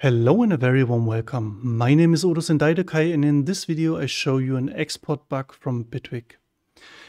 Hello and a very warm welcome. My name is Odo Sendaidokai and in this video I show you an export bug from Bitwig.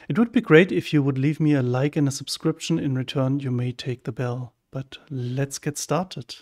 It would be great if you would leave me a like and a subscription. In return you may take the bell. But let's get started.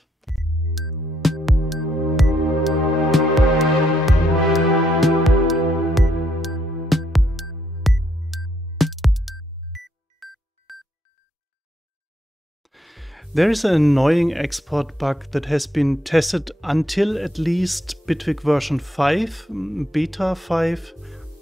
There is an annoying export bug that has been tested until at least Bitwig version 5, mm, beta 5,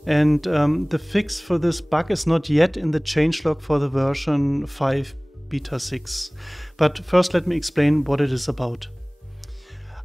and um, the fix for this bug is not yet in the changelog for the version 5 beta 6. But first let me explain what it is about.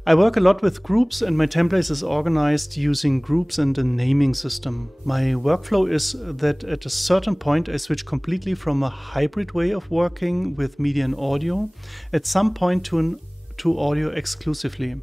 I work a lot with groups and my templates is organized using groups and a naming system. My workflow is that at a certain point I switch completely from a hybrid way of working with media and audio at some point to, an, to audio exclusively.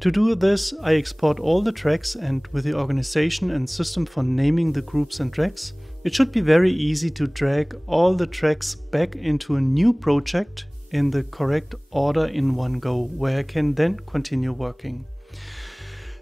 To do this, I export all the tracks and with the organization and system for naming the groups and tracks, it should be very easy to drag all the tracks back into a new project in the correct order in one go, where I can then continue working.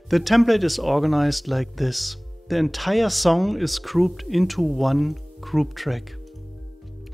The template is organized like this. The entire song is grouped into one group track.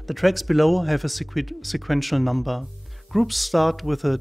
The tracks below have a sequ sequential number. Groups start with a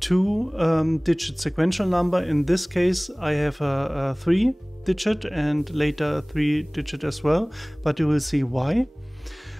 two um, digit sequential number. In this case, I have a, a three digit and later a three digit as well, but you will see why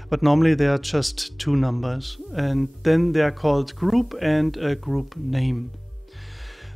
but normally they are just two numbers. And then they are called group and a group name.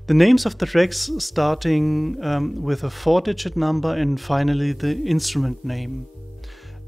The names of the tracks starting um, with a four digit number and finally the instrument name.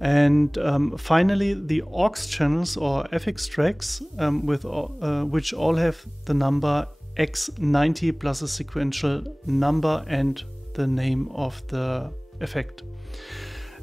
And um, finally, the aux channels or FX tracks, um, with uh, which all have the number X90 plus a sequential number and the name of the effect.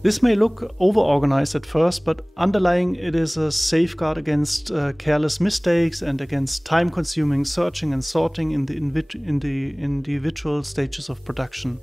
This may look over-organized at first, but underlying it is a safeguard against uh, careless mistakes and against time-consuming searching and sorting in the, in the individual stages of production,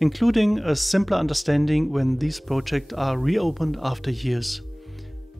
including a simpler understanding when these projects are reopened after years,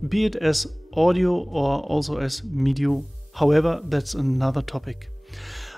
be it as audio or also as media. However, that's another topic.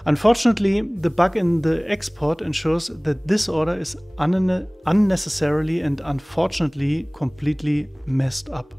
Unfortunately, the bug in the export ensures that this order is un unnecessarily and unfortunately completely messed up.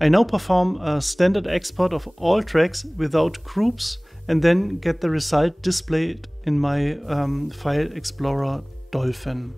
I now perform a standard export of all tracks without groups and then get the result displayed in my um, file explorer Dolphin.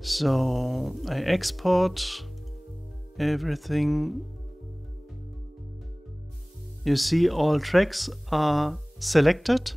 So I export everything. You see all tracks are selected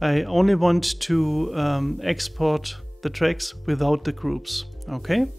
I only want to um, export the tracks without the groups. Okay.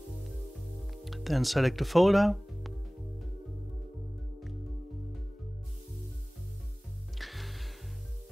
Then select a folder.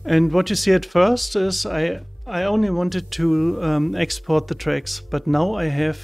And what you see at first is I, I only wanted to um, export the tracks, but now I have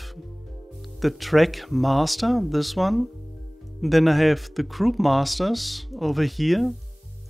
the track master, this one. Then I have the group masters over here.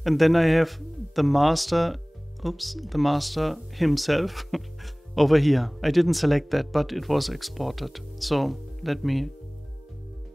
And then I have the master oops, the master himself over here. I didn't select that, but it was exported. So let me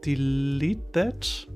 delete that.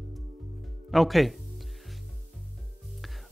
Okay.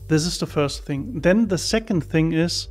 This is the first thing. Then the second thing is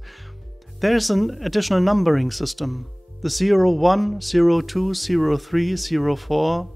there's an additional numbering system. The 0, 01, 0, 02, 0, 03, 0, 04,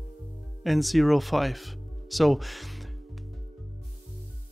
and 0, 05. So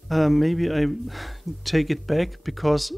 uh, maybe I take it back because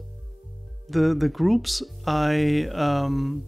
the, the groups I um,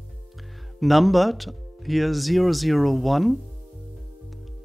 numbered here 001.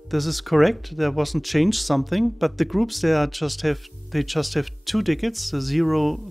This is correct. There wasn't changed something, but the groups they are just have they just have two digits. The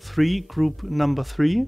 03 group number three.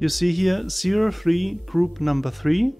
You see here 03 group number three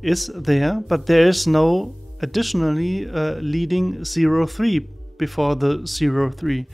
is there, but there is no additionally uh, leading 03 before the 03.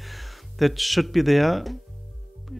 That should be there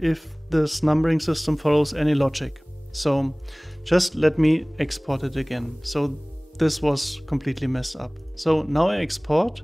if this numbering system follows any logic. So just let me export it again. So this was completely messed up. So now I export,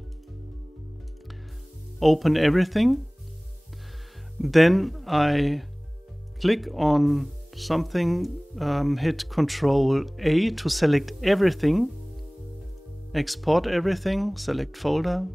open everything. Then I click on something, um, hit Control A to select everything, export everything, select folder,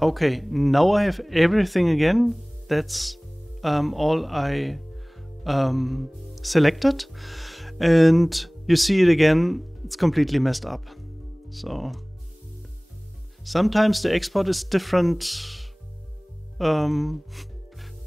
Okay, now I have everything again. That's um, all I um, selected. And you see it again, it's completely messed up. So sometimes the export is different. Um,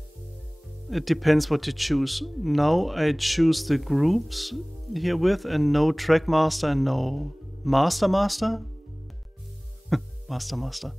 it depends what you choose. Now I choose the groups here with and no track master and no master master. master master.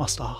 Master.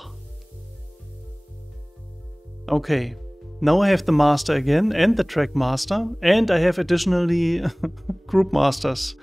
Okay, now I have the master again and the track master and I have additionally group masters.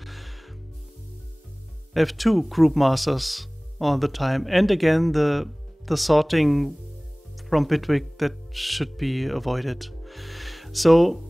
I have two group masters all the time and again the the sorting from Bitwig that should be avoided. So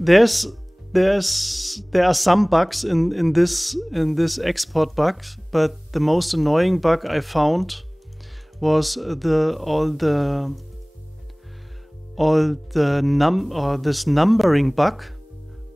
there's there's there are some bugs in in this in this export bug, but the most annoying bug I found was the all the all the num or this numbering bug.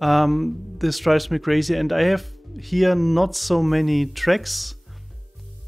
Um, this drives me crazy, and I have here not so many tracks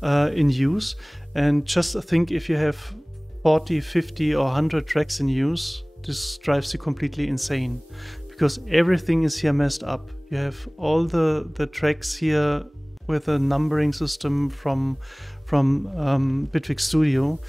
uh, in use. And just think if you have 40, 50, or 100 tracks in use, this drives you completely insane because everything is here messed up. You have all the the tracks here with a numbering system from from um, Bitwig Studio,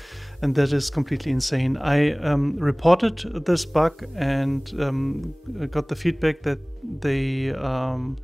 and that is completely insane. I um, reported this bug and um, got the feedback that they um,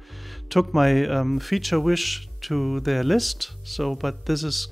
took my um, feature wish to their list. So, but this is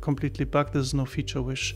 completely bugged. There's no feature wish.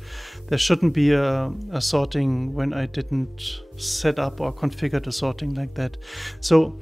There shouldn't be a, a, sorting when I didn't set up or configure the sorting like that. So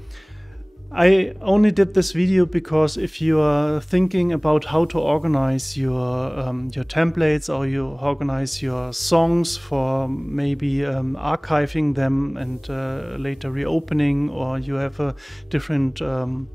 I only did this video because if you are thinking about how to organize your um, your templates or you organize your songs for maybe um, archiving them and uh, later reopening, or you have a different um,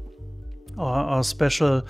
or, or special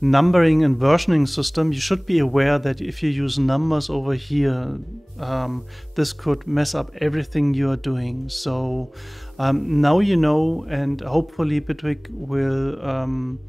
numbering and versioning system, you should be aware that if you use numbers over here, um, this could mess up everything you are doing. So um, now you know, and hopefully Bitwig will um,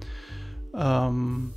um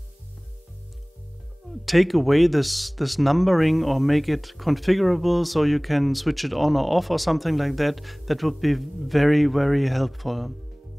take away this this numbering or make it configurable so you can switch it on or off or something like that. That would be very very helpful.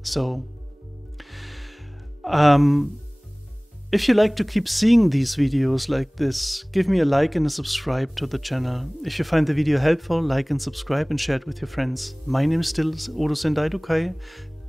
So um, if you like to keep seeing these videos like this, give me a like and a subscribe to the channel. If you find the video helpful, like and subscribe and share it with your friends. My name is still Odo Sendaidokai.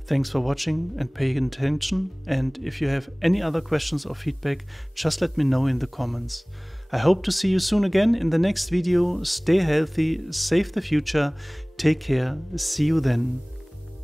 Thanks for watching and paying attention. And if you have any other questions or feedback, just let me know in the comments. I hope to see you soon again in the next video. Stay healthy, save the future, take care, see you then.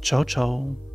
Ciao, ciao.